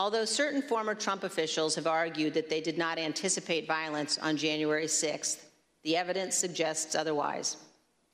Although certain former Trump officials have argued that they did not anticipate violence on January 6th, the evidence suggests otherwise.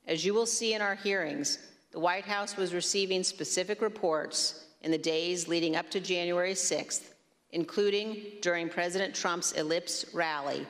As you will see in our hearings, the White House was receiving specific reports in the days leading up to January 6th, including during President Trump's Ellipse rally,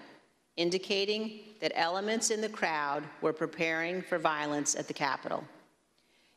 indicating that elements in the crowd were preparing for violence at the Capitol.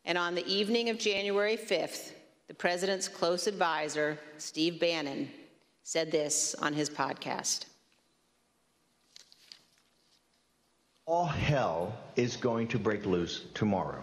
And on the evening of January 5th, the president's close advisor, Steve Bannon, said this on his podcast. All hell is going to break loose tomorrow.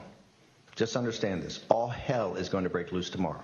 Just understand this. All hell is going to break loose tomorrow.